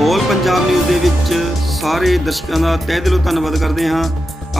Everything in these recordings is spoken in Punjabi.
ਆਲ ਪੰਜਾਬ ਨਿਊਜ਼ ਦੇ ਵਿੱਚ ਸਾਰੇ ਦਰਸ਼ਕਾਂ ਦਾ ਤਹਿ ਦਿਲੋਂ ਧੰਨਵਾਦ ਕਰਦੇ ਹਾਂ।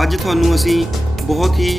ਅੱਜ ਤੁਹਾਨੂੰ ਅਸੀਂ ਬਹੁਤ ਹੀ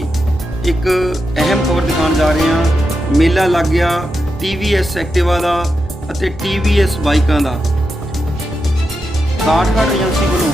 ਇੱਕ ਅਹਿਮ ਖਬਰ ਦਿਖਾਉਣ ਜਾ ਰਹੇ ਹਾਂ। ਮੇਲਾ ਲੱਗ ਗਿਆ TVS ਐਕਟਿਵਾ ਦਾ ਅਤੇ TVS ਬਾਈਕਾਂ ਦਾ। ਕਾਠਗੜ੍ਹ ਏਜੰਸੀ ਵੱਲੋਂ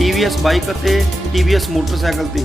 TVS ਬਾਈਕ ਅਤੇ TVS ਮੋਟਰਸਾਈਕਲ ਤੇ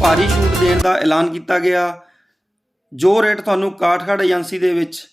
ਭਾਰੀ ਛੂਟ ਦੇਣ ਦਾ ਐਲਾਨ ਕੀਤਾ ਗਿਆ। ਜੋ ਰੇਟ ਤੁਹਾਨੂੰ ਕਾਠਗੜ੍ਹ ਏਜੰਸੀ ਦੇ ਵਿੱਚ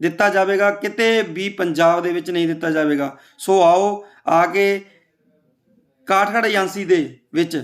ਦਿੱਤਾ ਜਾਵੇਗਾ, ਕਿਤੇ ਵੀ ਪੰਜਾਬ ਦੇ ਵਿੱਚ ਨਹੀਂ ਦਿੱਤਾ ਜਾਵੇਗਾ। ਸੋ ਆਓ ਆ ਕੇ ਕਾਠਗੜ੍ਹ ਏਜੰਸੀ ਦੇ ਵਿੱਚ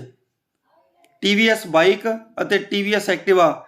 TVS ਬਾਈਕ ਅਤੇ TVS ਐਕਟਿਵਾ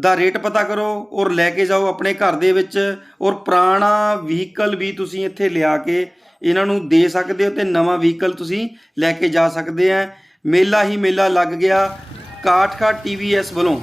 ਦਾ ਰੇਟ ਪਤਾ ਕਰੋ ਔਰ ਲੈ ਕੇ ਜਾਓ ਆਪਣੇ ਘਰ ਦੇ ਵਿੱਚ ਔਰ ਪੁਰਾਣਾ ਵਹੀਕਲ ਵੀ ਤੁਸੀਂ ਇੱਥੇ ਲਿਆ ਕੇ ਇਹਨਾਂ ਨੂੰ ਦੇ ਸਕਦੇ ਹੋ ਤੇ ਨਵਾਂ ਵਹੀਕਲ ਤੁਸੀਂ ਲੈ ਕੇ ਜਾ ਸਕਦੇ ਆ। ਮੇਲਾ ਹੀ ਮੇਲਾ ਲੱਗ ਗਿਆ ਕਾਠਗੜ੍ਹ TVS ਵੱਲੋਂ।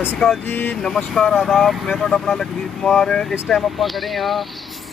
ਸਤਿ ਸ਼੍ਰੀ ਅਕਾਲ ਜੀ, ਨਮਸਕਾਰ, ਆਦਾਬ। ਮੈਂ ਤੁਹਾਡਾ ਆਪਣਾ ਲਖਵੀਰ ਕੁਮਾਰ। ਇਸ ਟਾਈਮ ਆਪਾਂ ਖੜੇ ਹਾਂ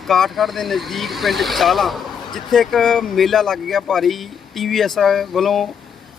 ਕਾਠਗੜ੍ਹ ਦੇ ਨਜ਼ਦੀਕ ਪਿੰਡ ਚਾਲਾ, ਜਿੱਥੇ ਇੱਕ ਮੇਲਾ ਲੱਗ ਗਿਆ ਭਾਰੀ TVS ਵੱਲੋਂ,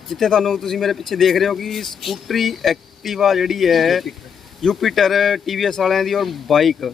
ਜਿੱਥੇ ਤੁਹਾਨੂੰ ਤੁਸੀਂ ਮੇਰੇ ਪਿੱਛੇ ਦੇਖ ਰਹੇ ਹੋ ਕਿ ਸਕੂਟਰੀ ਐਕਟਿਵਾ ਜਿਹੜੀ ਹੈ ਯੂਪੀਟਰ TVS ਵਾਲਿਆਂ ਦੀ ਔਰ ਬਾਈਕ।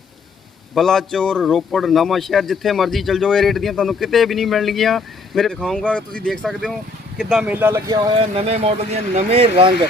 ਬਲਾਚੌਰ, ਰੋਪੜ, ਨਵਾਂ ਸ਼ਹਿਰ, ਜਿੱਥੇ ਮਰਜ਼ੀ ਚਲ ਜਾਓ, ਇਹ ਰੇਟ ਦੀਆਂ ਤੁਹਾਨੂੰ ਕਿਤੇ ਵੀ ਨਹੀਂ ਮਿਲਣਗੀਆਂ। ਮੇਰੇ ਦਿਖਾਉਂਗਾ ਤੁਸੀਂ ਦੇਖ ਸਕਦੇ ਹੋ ਕਿੱਦਾਂ ਮੇਲਾ ਲੱਗਿਆ ਹੋਇਆ, ਨਵੇਂ ਮਾਡਲ ਦੀਆਂ ਨਵੇਂ ਰੰਗ।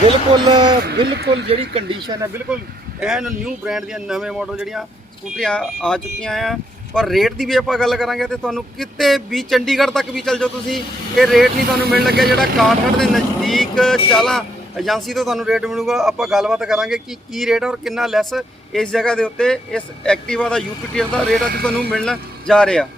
ਬਿਲਕੁਲ ਬਿਲਕੁਲ ਜਿਹੜੀ ਕੰਡੀਸ਼ਨ ਹੈ, ਬਿਲਕੁਲ ਐਨ ਨਿਊ ਬ੍ਰਾਂਡ ਦੀਆਂ ਨਵੇਂ ਮਾਡਲ ਜਿਹੜੀਆਂ ਸਕੂਟਰੀਆਂ ਆ ਚੁੱਕੀਆਂ ਆ। ਪਰ ਰੇਟ ਦੀ ਵੀ ਆਪਾਂ ਗੱਲ ਕਰਾਂਗੇ ਤੇ ਤੁਹਾਨੂੰ ਕਿਤੇ ਵੀ ਚੰਡੀਗੜ੍ਹ ਤੱਕ ਵੀ ਚੱਲ ਜਾਓ ਤੁਸੀਂ, ਇਹ ਰੇਟ ਨਹੀਂ ਤੁਹਾਨੂੰ ਮਿਲਣ ਲੱਗਿਆ। ਜਿਹੜਾ ਕਾਠਗੜ੍ਹ ਦੇ ਨਜ਼ਦੀਕ ਚਾਲਾ ਏਜੰਸੀ ਤੋਂ ਤੁਹਾਨੂੰ ਰੇਟ ਮਿਲੂਗਾ। ਆਪਾਂ ਗੱਲਬਾਤ ਕਰਾਂਗੇ ਕਿ ਕੀ ਰੇਟ ਔਰ ਕਿੰਨਾ ਲੈਸ ਇਸ ਜਗ੍ਹਾ ਦੇ ਉੱਤੇ, ਇਸ ਐਕਟਿਵਾ ਦਾ ਯੂਪੀਟੀਆਰ ਦਾ ਰੇਟ ਅੱਜ ਤੁਹਾਨੂੰ ਮਿਲਣ ਜਾ ਰਿਹਾ।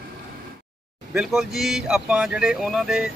ਬਿਲਕੁਲ ਜੀ, ਆਪਾਂ ਜਿਹੜੇ ਉਹਨਾਂ ਦੇ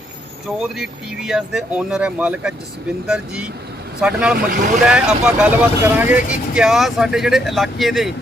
ਚੌਧਰੀ TVS ਦੇ ਓਨਰ ਹੈ, ਮਾਲਕ ਹੈ ਜਸਵਿੰਦਰ ਜੀ। ਸਾਡੇ ਨਾਲ ਮੌਜੂਦ ਹੈ। ਆਪਾਂ ਗੱਲਬਾਤ ਕਰਾਂਗੇ ਕਿ ਕਿਆ ਸਾਡੇ ਜਿਹੜੇ ਇਲਾਕੇ ਦੇ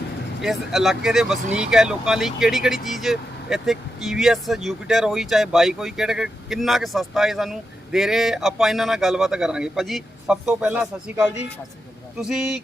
ਇਸ ਇਲਾਕੇ ਦੇ ਵਸਨੀਕ ਹੈ ਲੋਕਾਂ ਲਈ ਕਿਹੜੀ ਕਿਹੜੀ ਚੀਜ਼ ਇੱਥੇ TVS ਜੁਪੀਟਰ ਹੋਈ ਚਾਹੇ ਬਾਈਕ ਹੋਈ ਕਿਹੜੇ ਕਿੰਨਾ ਕੁ ਸਸਤਾ ਹੈ ਸਾਨੂੰ ਦੇ ਰਹੇ ਆਪਾਂ ਇਹਨਾਂ ਨਾਲ ਗੱਲਬਾਤ ਕਰਾਂਗੇ। ਭਾਜੀ ਸਭ ਤੋਂ ਪਹਿਲਾਂ ਸਤਿ ਸ਼੍ਰੀ ਅਕਾਲ ਜੀ। ਤੁਸੀਂ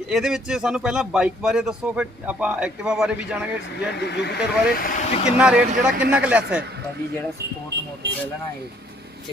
ਇਹਦੇ ਵਿੱਚ ਸਾਨੂੰ ਪਹਿਲਾਂ ਬਾਈਕ ਬਾਰੇ ਦੱਸੋ ਫਿਰ ਆਪਾਂ ਐਕਟਿਵਾ ਬਾਰੇ ਵੀ ਜਾਣਾਂਗੇ ਜੁਪੀਟਰ ਬਾਰੇ ਕਿ ਕਿੰਨਾ ਰੇਟ ਜਿਹੜਾ ਕਿੰਨਾ ਕੁ ਲੈਸ ਹੈ? ਬਾਕੀ ਜਿਹੜਾ ਸਪੋਰਟ ਮੋਟਰਸਾਈਕਲ ਹੈ ਨਾ ਇਹ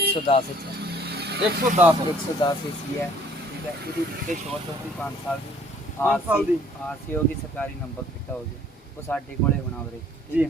110 ਚ 110 110 ਏਸੀ ਹੈ। ਠੀਕ ਹੈ। ਇਹਦੀ ਤੇ ਸ਼ੋਰਟ ਹੋਊਗੀ 5 ਸਾਲ ਦੀ ਪੰਜ ਸਾਲ ਦੀ। ਆਰਸੀ ਹੋਗੀ ਸਰਕਾਰੀ ਨੰਬਰ ਪਿੱਟਾ ਹੋ ਗਿਆ। ਉਹ ਸਾਡੇ ਕੋਲੇ ਹੋਣਾ ਵੀਰੇ। ਜੀ।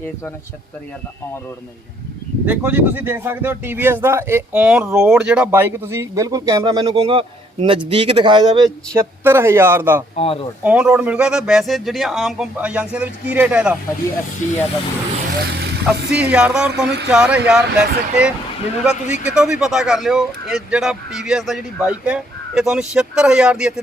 ਇਹ ਤੁਹਾਨੂੰ 76000 ਦਾ ਔਨ ਰੋਡ ਮਿਲ ਜਾਣਾ। ਦੇਖੋ ਜੀ ਤੁਸੀਂ ਦੇਖ ਸਕਦੇ ਹੋ TVS ਦਾ ਇਹ ਔਨ ਰੋਡ ਜਿਹੜਾ ਬਾਈਕ ਤੁਸੀਂ ਬਿਲਕੁਲ ਕੈਮਰਾ ਮੈਨੂੰ ਕਹੂੰਗਾ ਨਜ਼ਦੀਕ ਦਿਖਾਇਆ ਜਾਵੇ 76000 ਦਾ। ਔਨ ਰੋਡ ਔਨ ਰੋਡ ਮਿਲੂਗਾ। ਤਾਂ ਵੈਸੇ ਜਿਹੜੀਆਂ ਆਮ ਏਜੰਸੀਆਂ ਦੇ ਵਿੱਚ ਕੀ ਰੇਟ ਹੈ ਇਹਦਾ? ਭਾਜੀ 80000 ਦਾ। ਮਿਲ ਜਾਏਗਾ 80000 ਦਾ ਔਰ ਤੁਹਾਨੂੰ 4000 ਲੈਸ ਤੇ ਮਿਲੂਗਾ। ਤੁਸੀਂ ਕਿਤੋਂ ਵੀ ਪਤਾ ਕਰ ਲਿਓ ਇਹ ਜਿਹੜਾ TVS ਦਾ ਜਿਹੜੀ ਬਾਈਕ ਹੈ ਇਹ ਤੁਹਾਨੂੰ 76000 ਦੀ ਇੱਥੇ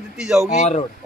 ਦਿੱਤੀ ਜਾਊਗੀ।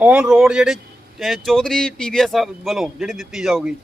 ਔਨ ਰੋਡ ਜਿਹੜੇ ਇਹ ਚੌਧਰੀ TVS ਵੱਲੋਂ ਜਿਹੜੀ ਦਿੱਤੀ ਜਾਊਗੀ।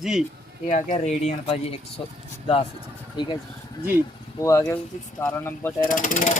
ਜੀ। ਇਹ ਆ ਗਿਆ ਰੇਡੀਅਨ ਭਾਜੀ 110 ਚ ਠੀਕ ਹੈ ਜੀ। ਜੀ। ਉਹ ਆ ਗਿਆ ਤੁਸੀਂ 17 ਨੰਬਰ ਟਾਇਰਾਂ ਦੀ ਹੈ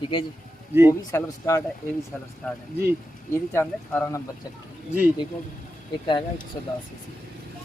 ਠੀਕ ਹੈ ਜੀ। ਜੀ। ਉਹ ਵੀ ਸੈਲਫ ਸਟਾਰਟ ਹੈ ਇਹ ਵੀ ਸੈਲਫ ਸਟਾਰਟ ਹੈ। ਜੀ। ਇਹਦੇ ਚ ਆਉਂਦਾ 18 ਨੰਬਰ ਚੱਕ ਜੀ। ਠੀਕ ਹੈ ਜੀ। ਇੱਕ ਹੈਗਾ 110 ਸੀ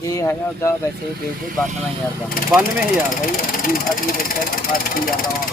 ਇਹ ਹੈਗਾ ਉਹਦਾ ਵੈਸੇ ਵੇਚਦੇ 92000 ਦਾ। 92000 ਸਹੀ ਹੈ ਜੀ। ਅਸੀਂ ਵੇਚਿਆ 80000 ਦਾ ਔਰ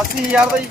88000 ਦਾ ਜੀ।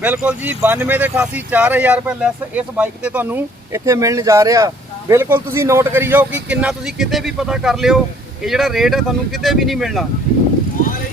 ਬਿਲਕੁਲ ਜੀ 92 ਤੇ 88 4000 ਰੁਪਏ ਲੈਸ ਇਸ ਬਾਈਕ ਤੇ ਤੁਹਾਨੂੰ ਇੱਥੇ ਮਿਲਣ ਜਾ ਰਿਹਾ। ਬਿਲਕੁਲ ਤੁਸੀਂ ਨੋਟ ਕਰੀ ਜਾਓ ਕਿ ਕਿੰਨਾ ਤੁਸੀਂ ਕਿਤੇ ਵੀ ਪਤਾ ਕਰ ਲਿਓ ਇਹ ਜਿਹੜਾ ਰੇਟ ਹੈ ਤੁਹਾਨੂੰ ਕਿਤੇ ਵੀ ਨਹੀਂ ਮਿਲਣਾ।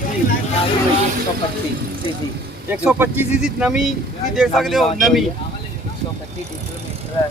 125 ਸੀਸੀ 125 ਸੀਸੀ ਨਵੀਂ ਤੁਸੀਂ ਦੇਖ ਸਕਦੇ ਹੋ ਨਵੀਂ 125 ਕਿਲੋਮੀਟਰ ਹੈ।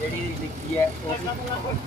ਜਿਹੜੀ ਲਿਖੀ ਹੈ ਉਹ ਵੀ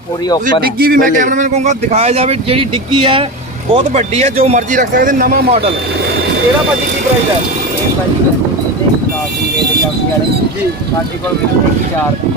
ਪੂਰੀ ਤੁਸੀਂ ਓਪਨ ਡਿੱਗੀ ਵੀ ਮੈਂ ਕੈਮਰਾਮੈਨ ਕਹੂੰਗਾ ਦਿਖਾਇਆ ਜਾਵੇ ਜਿਹੜੀ ਡਿੱਗੀ ਹੈ ਬਹੁਤ ਵੱਡੀ ਹੈ ਜੋ ਮਰਜ਼ੀ ਰੱਖ ਸਕਦੇ ਨਵਾਂ ਮਾਡਲ ਇਹਦਾ ਭਾਜੀ ਕੀ ਪ੍ਰਾਈਸ ਹੈ? ਇਹ ਭਾਜੀ ਇਹਦੇ ਕਾਫੀ ਰੇਟ ਜਾਂਦੀ ਵਾਲੇ ਜੀ। ਸਾਡੇ ਕੋਲ ਵੀ ਇੱਕ ਚਾਰ। ਦੀ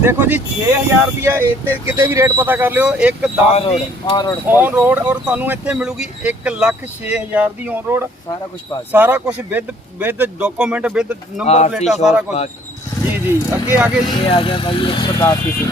ਦੇਖੋ ਜੀ 6000 ਰੁਪਏ ਇੱਥੇ ਕਿਤੇ ਵੀ ਰੇਟ ਪਤਾ ਕਰ ਲਿਓ ਇੱਕ 10 ਦੀ ਔਨ ਰੋਡ ਔਨ ਰੋਡ ਔਰ ਤੁਹਾਨੂੰ ਇੱਥੇ ਮਿਲੂਗੀ 1 ਲੱਖ 6000 ਦੀ ਔਨ ਰੋਡ ਸਾਰਾ ਕੁਝ ਪਾਸ ਸਾਰਾ ਕੁਝ with with document with number RC ਪਲੇਟਾਂ ਸਾਰਾ ਕੁਝ shop ਜੀ ਜੀ। ਅੱਗੇ ਆਗੇ ਜੀ? ਇਹ ਆ ਗਿਆ ਭਾਈ 110 ਸੀਸੀ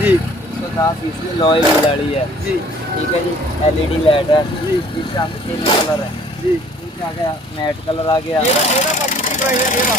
ਜੀ। 110 ਸੀਸੀ ਲੋਏ ਵੀਲ ਵਾਲੀ ਹੈ। ਜੀ। ਠੀਕ ਹੈ ਜੀ ਐਲਈਡੀ ਲਾਈਟ ਹੈ। ਜੀ। ਇਸ ਦਾ ਤਿੰਨ ਕਲਰ ਹੈ। ਜੀ। ਇਹ ਆ ਗਿਆ ਮੈਟ ਕਲਰ ਆ ਗਿਆ। ਇਹਦਾ ਇਹਦਾ ਭਾਜੀ ਕੀ ਪ੍ਰਾਈਸ ਹੈ ਇਹਦਾ?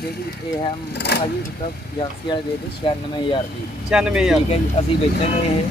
ਜਿਹੜੀ ਇਹ ਹੈ ਭਾਜੀ ਉਹਦਾ ਏਜੰਸੀ ਵਾਲੇ ਦੇ ਦੇ 96000 ਦੀ। 96000 ਠੀਕ ਹੈ ਜੀ ਅਸੀਂ ਵੇਚਾਂਗੇ ਇਹ।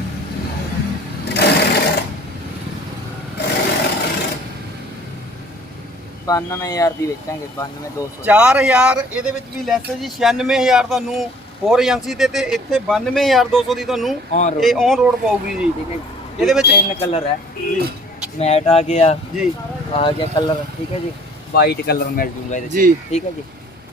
ਬਾਨਵੇਂ ਹਜ਼ਾਰ ਦੀ ਵੇਚਾਂਗੇ 92200 4000 ਇਹਦੇ ਵਿੱਚ ਵੀ ਲੈਸ ਹੈ ਜੀ 96000 ਤੁਹਾਨੂੰ ਹੋਰ ਏਜੰਸੀ ਤੇ ਤੇ ਇੱਥੇ 92200 ਦੀ ਤੁਹਾਨੂੰ ਔਨ ਰੋਡ ਇਹ ਔਨ ਰੋਡ ਪਾਉਗੀ ਜੀ। ਠੀਕ ਹੈ ਇਹਦੇ ਵਿੱਚ- ਤਿੰਨ ਕਲਰ ਹੈ। ਜੀ। ਮੈਟ ਆ ਗਿਆ। ਜੀ। ਆ ਗਿਆ ਕਲਰ ਠੀਕ ਹੈ ਜੀ। ਵਾਈਟ ਕਲਰ ਮਿਲ ਜੂਗਾ ਇਹਦੇ 'ਚ। ਜੀ। ਠੀਕ ਹੈ ਜੀ।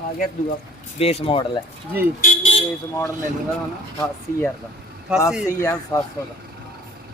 ਆ ਗਿਆ ਦੂਆ ਬੇਸ ਮਾਡਲ ਹੈ। ਜੀ। ਬੇਸ ਮਾਡਲ ਮਿਲ ਜੂਗਾ ਤੁਹਾਨੂੰ 88000 ਦਾ। 88 88700 ਦਾ।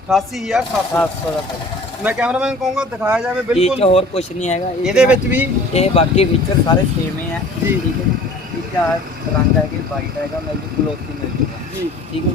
88700 700 ਦਾ ਭਾਜੀ। ਮੈਂ ਕੈਮਰਾਮੈਨ ਨੂੰ ਕਹੂੰਗਾ ਦਿਖਾਇਆ ਜਾਵੇ ਇਹ ਚ ਬਿਲਕੁਲ ਹੋਰ ਕੁਝ ਨਹੀਂ ਹੈਗਾ। ਇਹ ਇਹਦੇ ਵਿੱਚ ਵੀ ਇਹ ਬਾਕੀ ਫੀਚਰ ਸਾਰੇ ਸੇਮ ਹੀ ਹੈ ਜੀ। ਠੀਕ ਹੈ। ਠੀਕ ਹੈ ਰੰਗ ਹੈ ਕਿ ਵਾਈਟ ਹੈਗਾ ਮਿਲ ਜੂ ਗਲੋਸੀ ਮਿਲ ਜੂਗਾ। ਜੀ। ਠੀਕ ਹੈ।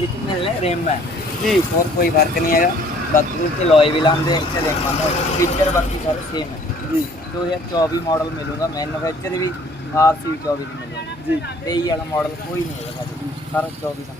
ਇਹ ਚ ਮਿਲਣਾ ਰਿਮ ਹੈ। ਜੀ। ਹੋਰ ਕੋਈ ਫ਼ਰਕ ਨਹੀਂ ਹੈਗਾ। ਬਾਕੀ ਤੇ ਲੋਏ ਵੀ ਲਾਉਂਦੇ ਇੱਥੇ ਆਉਂਦਾ ਫੀਚਰ ਬਾਕੀ ਸਾਰੇ ਸੇਮ ਹੈ। ਜੀ। 2024 ਮਾਡਲ ਮਿਲੂਗਾ। ਮੈਨੂਫੈਕਚਰ ਵੀ ਆਰਸੀ 24 ਦੀ ਮਿਲੇਗਾ। ਜੀ। 23 ਵਾਲਾ ਮਾਡਲ ਕੋਈ ਨਹੀਂ ਹੈਗਾ ਸਾਡੇ ਕੋਲ, ਸਾਰਾ 24 ਦਾ।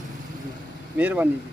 ਮਿਹਰਬਾਨੀ ਜੀ।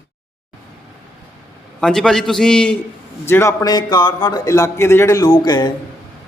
ਹਾਂਜੀ ਭਾਜੀ ਤੁਸੀਂ ਜਿਹੜਾ ਆਪਣੇ ਕਾਠਗੜ੍ਹ ਇਲਾਕੇ ਦੇ ਜਿਹੜੇ ਲੋਕ ਹੈ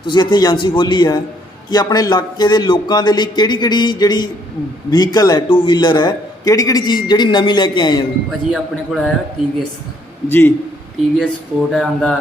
ਤੁਸੀਂ ਇੱਥੇ ਏਜੰਸੀ ਖੋਲੀ ਹੈ ਕਿ ਆਪਣੇ ਇਲਾਕੇ ਦੇ ਲੋਕਾਂ ਦੇ ਲਈ ਕਿਹੜੀ ਕਿਹੜੀ ਜਿਹੜੀ ਵਹੀਕਲ ਹੈ ਟੂ ਵੀਲਰ ਹੈ ਕਿਹੜੀ ਕਿਹੜੀ ਚੀਜ਼ ਜਿਹੜੀ ਨਵੀਂ ਲੈ ਕੇ ਆਏ ਆ ਭਾਜੀ ਆਪਣੇ ਕੋਲ ਆਇਆ TVS ਜੀ। TVS ਸਪੋਰਟ ਆਂਦਾ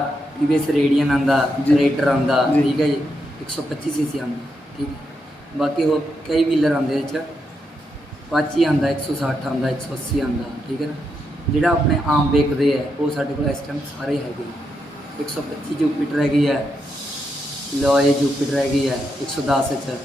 TVS ਰੇਡੀਅਨ ਆਂਦਾ ਰੇਡਰ ਆਂਦਾ। ਠੀਕ ਹੈ ਜੀ? 125 ਸੀਸੀ ਆਂਦਾ ਠੀਕ ਹੈ। ਬਾਕੀ ਹੋਰ ਕਈ ਵੀਲਰ ਆਂਦੇ ਇਹ ਚ ਪਾਚੀ ਆਂਦਾ 160 ਆਂਦਾ 180 ਆਂਦਾ ਠੀਕ ਹੈ ਨਾ? ਜਿਹੜਾ ਆਪਣੇ ਆਮ ਵੇਚਦੇ ਆ ਉਹ ਸਾਡੇ ਕੋਲ ਇਸ ਟਾਈਮ ਸਾਰੇ ਹੈਗੇ ਨੇ। 125 ਜੁਪੀਟਰ ਹੈਗੀ ਹੈ ਲੋਏ ਜੁਪੀਟਰ ਹੈਗੀ ਹੈ 110 ਚ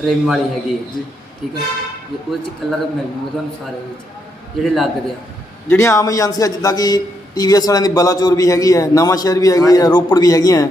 ਰਿਮ ਵਾਲੀ ਹੈਗੀ ਜੀ। ਠੀਕ ਹੈ ਜੇ ਉਹਦੇ ਚ ਕਲਰ ਮਿਲ ਜੂਗੇ ਤੁਹਾਨੂੰ ਸਾਰੇ ਵਿੱਚ ਜਿਹੜੇ ਲੱਗਦੇ ਆ ਜਿਹੜੀਆਂ ਆਮ ਏਜੰਸੀਆਂ ਜਿੱਦਾਂ ਕਿ ਟੀਵੀਐਸ ਵਾਲਿਆਂ ਦੀ ਬਲਾਚੌਰ ਵੀ ਹੈਗੀ ਹੈ ਨਵਾਂ ਸ਼ਹਿਰ ਵੀ ਹੈਗੀ ਹੈ ਰੋਪੜ ਵੀ ਹੈਗੀਆਂ ਹੈ।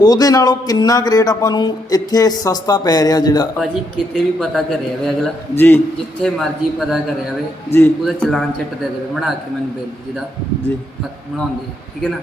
ਉਹਦੇ ਨਾਲੋਂ ਕਿੰਨਾ ਰੇਟ ਆਪਾਂ ਨੂੰ ਇੱਥੇ ਸਸਤਾ ਪੈ ਰਿਹਾ ਜਿਹੜਾ? ਭਾਜੀ ਕਿਤੇ ਵੀ ਪਤਾ ਕਰਿਆ ਵੇ ਅਗਲਾ। ਜੀ। ਜਿੱਥੇ ਮਰਜ਼ੀ ਪਤਾ ਕਰਿਆ ਵੇ ਜੀ। ਉਹਦਾ ਚਲਾਨ ਚਿੱਟ ਦੇ ਦੇਵੇ ਬਣਾ ਕੇ ਮੈਨੂੰ ਬਿੱਲ ਜਿਹਦਾ ਜੀ। ਹੱਥ ਬਣਾਉਂਦੇ ਆ, ਠੀਕ ਹੈ ਨਾ?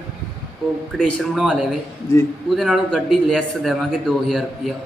ਉਹ ਕਟੇਸ਼ਨ ਬਣਵਾ ਲੈਵੇ ਜੀ। ਉਹਦੇ ਨਾਲੋਂ ਗੱਡੀ ਲੈਸ ਦੇਵਾਂਗੇ 2000 ਰੁਪਿਆ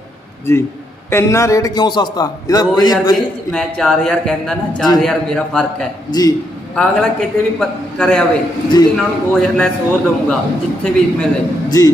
ਜੀ। ਇੰਨਾ ਰੇਟ ਕਿਉਂ ਸਸਤਾ? ਇਹਦਾ 2000 ਬੜੀ- ਜੀ, ਮੈਂ 4000 ਕਹਿੰਦਾ ਨਾ 4000 ਮੇਰਾ ਫ਼ਰਕ ਹੈ। ਜੀ। ਅਗਲਾ ਕਿਤੇ ਵੀ ਕਰਿਆ ਵੇ ਜੀ। ਉਹਦੇ ਨਾਲੋਂ 2000 ਲੈਸ ਹੋਰ ਦਊਂਗਾ ਜਿੱਥੇ ਵੀ ਮਿਲੇ। ਜੀ।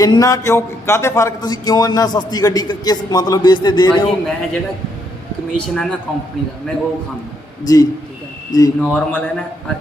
ਇੰਨਾ ਕਿਉਂ ਕਾਤੇ ਫ਼ਰਕ ਤੁਸੀਂ ਕਿਉਂ ਇੰਨਾ ਸਸਤੀ ਗੱਡੀ ਕਿਸ ਮਤਲਬ ਬੇਸ ਤੇ ਦੇ ਰਹੇ ਭਾਜੀ ਹੋ? ਮੈਂ ਜਿਹੜਾ ਕਮਿਸ਼ਨ ਹੈ ਨਾ ਕੰਪਨੀ ਦਾ ਮੈਂ ਉਹ ਖਾਂਦਾ। ਜੀ। ਠੀਕ ਹੈ? ਜੀ। ਨਾਰਮਲ ਹੈ ਨਾ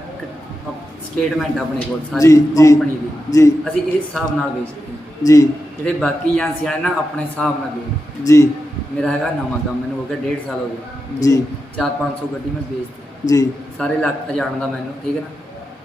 ਸਟੇਟਮੈਂਟ ਆਪਣੇ ਕੋਲ ਸਾਰੀ ਕੰਪਨੀ ਦੀ। ਜੀ। ਅਸੀਂ ਇਸ ਹਿਸਾਬ ਨਾਲ ਵੇਚਦੇ ਹਾਂ। ਜੀ। ਜਿਹੜੇ ਬਾਕੀ ਏਜੰਸੀਆਂ ਨੇ ਨਾ ਆਪਣੇ ਹਿਸਾਬ ਨਾਲ ਵੇਚ। ਜੀ। ਮੇਰਾ ਹੈਗਾ ਨਵਾਂ ਕੰਮ ਮੈਨੂੰ ਹੋ ਗਿਆ 1.5 ਸਾਲ ਹੋ ਗਏ। ਜੀ। 4-500 ਗੱਡੀ ਮੈਂ ਵੇਚਦੀ ਜੀ। ਸਾਰੇ ਇਲਾਕਾ ਜਾਣਦਾ ਮੈਨੂੰ ਠੀਕ ਹੈ ਨਾ?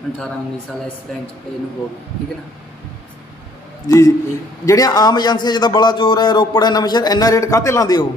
ਮੈਂ 18-19 ਸਾਲ ਇਸ ਟਾਈਮ ਚ ਪਏ ਨੂੰ ਹੋ ਗਏ ਠੀਕ ਹੈ ਨਾ? ਜੀ ਜੀ। ਜਿਹੜੀਆਂ ਆਮ ਏਜੰਸੀਆਂ ਜਿੱਦਾਂ ਬਲਾਚੌਰ ਹੈ ਰੋਪੜ ਹੈ ਨਵਾਂਸ਼ਹਿਰ ਇੰਨਾ ਰੇਟ ਕਾਤੇ ਲਾਉਂਦੇ ਹੋ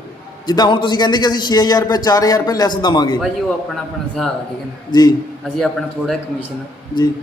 ਜਿੱਦਾਂ ਹੁਣ ਤੁਸੀਂ ਕਹਿੰਦੇ ਕਿ ਅਸੀਂ 6000 ਰੁਪਏ 4000 ਰੁਪਏ ਲੈਸ ਦਵਾਂਗੇ। ਭਾਜੀ ਉਹ ਆਪਣਾ ਆਪਣਾ ਹਿਸਾਬ ਹੈ ਠੀਕ ਹੈ ਨਾ? ਜੀ। ਅਸੀਂ ਆਪਣਾ ਥੋੜਾ ਕਮਿਸ਼ਨ ਜੀ।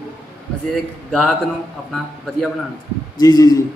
ਅਸੀਂ ਇੱਕ ਗਾਹਕ ਨੂੰ ਆਪਣਾ ਵਧੀਆ ਬਣਾਉਣਾ ਚਾਹੁੰਦੇ ਜੀ ਜੀ ਜੀ।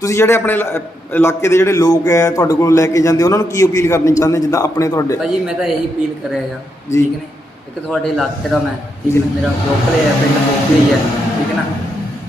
ਤੁਸੀਂ ਜਿਹੜੇ ਆਪਣੇ ਇਲਾ- ਇਲਾਕੇ ਦੇ ਜਿਹੜੇ ਲੋਕ ਹੈ ਤੁਹਾਡੇ ਕੋਲ ਲੈ ਕੇ ਜਾਂਦੇ ਉਹਨਾਂ ਨੂੰ ਕੀ ਅਪੀਲ ਕਰਨੀ ਚਾਹੁੰਦੇ ਜਿੱਦਾਂ ਆਪਣੇ ਤੁਹਾਡੇ? ਭਾਜੀ ਮੈਂ ਤਾਂ ਇਹੀ ਅਪੀਲ ਕਰਿਆ ਜਾ ਜੀ। ਠੀਕ ਨੇ? ਇੱਕ ਤੁਹਾਡੇ ਇਲਾਕੇ ਦਾ ਮੈਂ ਠੀਕ ਹੈ ਨਾ? ਮੇਰਾ ਲੋਕਲ ਹੈ ਪਿੰਡ ਮੋਕੇ ਹੀ ਹੈ ਠੀਕ ਹੈ ਨਾ?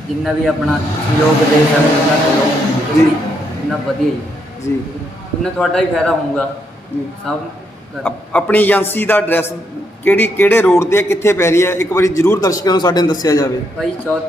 ਜਿੰਨਾ ਵੀ ਆਪਣਾ ਸਹਿਯੋਗ ਦੇ ਸਕਦੇ ਉਹਨਾਂ ਕੋਲੋਂ ਜੀ। ਇੰਨਾ ਵਧੀਆ ਹੀ ਜੀ। ਉਹਨਾਂ ਤੁਹਾਡਾ ਹੀ ਫਾਇਦਾ ਹੋਊਗਾ। ਜੀ। ਸਭ ਨੂੰ ਕਰ- ਆਪਣੀ ਏਜੰਸੀ ਦਾ ਐਡਰੈਸ ਕਿਹੜੀ ਕਿਹੜੇ ਰੋਡ ਤੇ ਹੈ ਕਿੱਥੇ ਪੈ ਰਹੀ ਹੈ ਇੱਕ ਵਾਰੀ ਜਰੂਰ ਦਰਸ਼ਕਾਂ ਨੂੰ ਸਾਡੇ ਨੂੰ ਦੱਸਿਆ ਜਾਵੇ। ਭਾਈ ਚੌ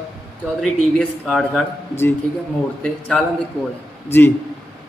ਚੌਧਰੀ ਟੀਵੀਐਸ ਕਾਰਡਗੜ ਜੀ। ਠੀਕ ਹੈ ਮੋੜ ਤੇ ਚਾਲਾਂ ਦੇ ਕੋਲ ਹੈ। ਜੀ।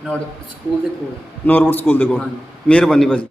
ਨੋਟ ਸਕੂਲ ਦੇ ਕੋਲ ਹੈ। ਨੋਰਵੁੱਡ ਸਕੂਲ ਦੇ ਕੋਲ। ਹਾਂਜੀ। ਮਿਹਰਬਾਨੀ ਭਾਜੀ।